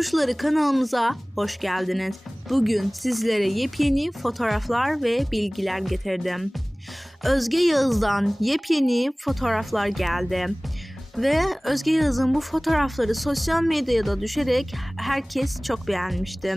Kuşları kanalımıza hoş geldiniz. Bugün sizlere yepyeni fotoğraflar ve bilgiler getirdim. Özge Yağız'dan yepyeni fotoğraflar geldi. Ve Özge Yağız'ın bu fotoğrafları sosyal medyada düşerek herkes çok beğenmişti.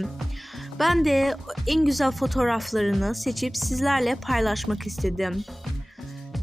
Ben de en güzel fotoğraflarını seçip sizlerle paylaşmak istedim.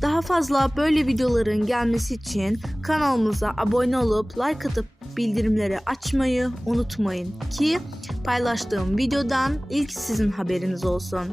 Daha fazla böyle videoların gelmesi için kanalımıza abone olup like atıp bildirimleri açmayı unutmayın ki paylaştığım videodan ilk sizin haberiniz olsun.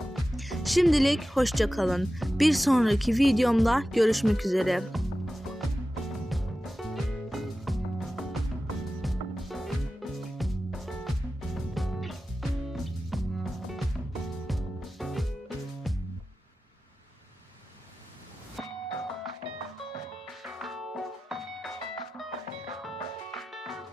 Şimdilik hoşça kalın. Bir sonraki videomda görüşmek üzere.